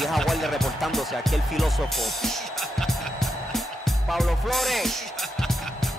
vieja guardia reportándose aquel filósofo. Pablo Flores,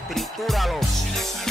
tritúralos.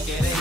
querer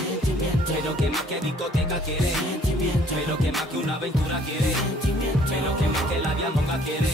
Pero que más que discoteca querer Pero que más que una aventura querer Pero que más que la diamonga querer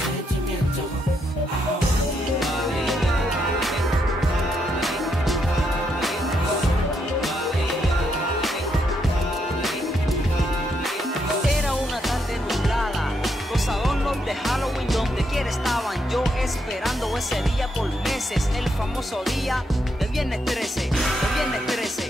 Era una tarde nublada Los adornos de Halloween donde quiera estaban Yo esperando ese día por meses El famoso día de viernes 13 De viernes 13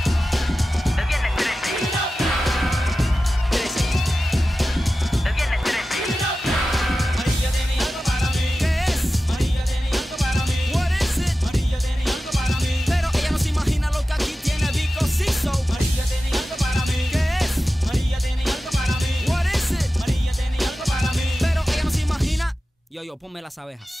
yo, yo, ponme las abejas.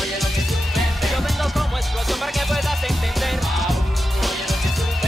Oye lo que yo vengo como explosión para que puedas entender. Oye lo que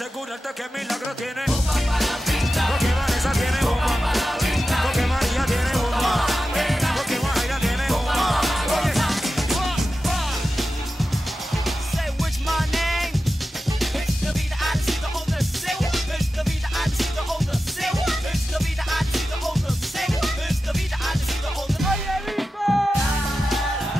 asegurarte que milagro tiene.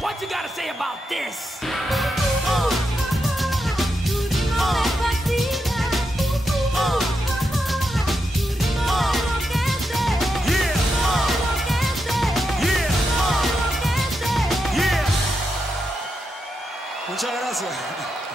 What you gotta say about this? Muchas gracias.